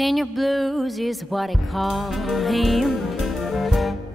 Señor blues is what I call him.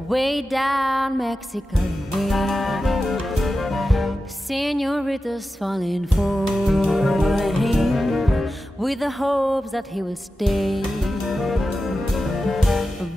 Way down Mexico. Senorita's falling for him with the hopes that he will stay.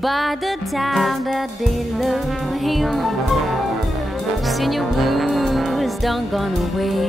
By the time that they love him, Señor blues don't gone away.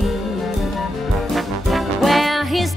Well, he's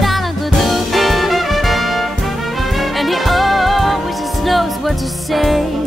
to say.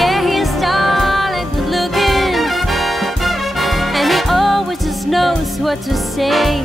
Yeah, he's darling good looking, and he always just knows what to say.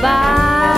By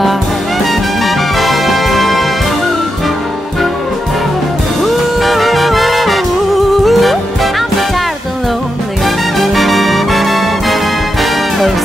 Cause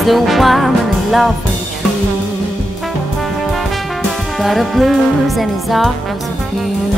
the woman in love for the truth. Got a blues and his heart was a few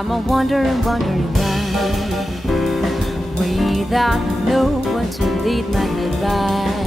I'm a wondering, wondering why Without no one to lead my head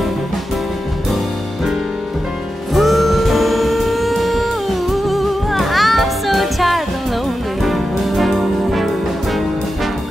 Ooh, I'm so tired and lonely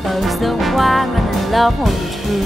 Cause the woman and love won't be true.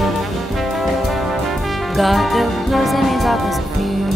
Got the blues in his cause of you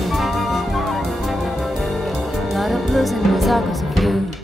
Got the blues in his cause of you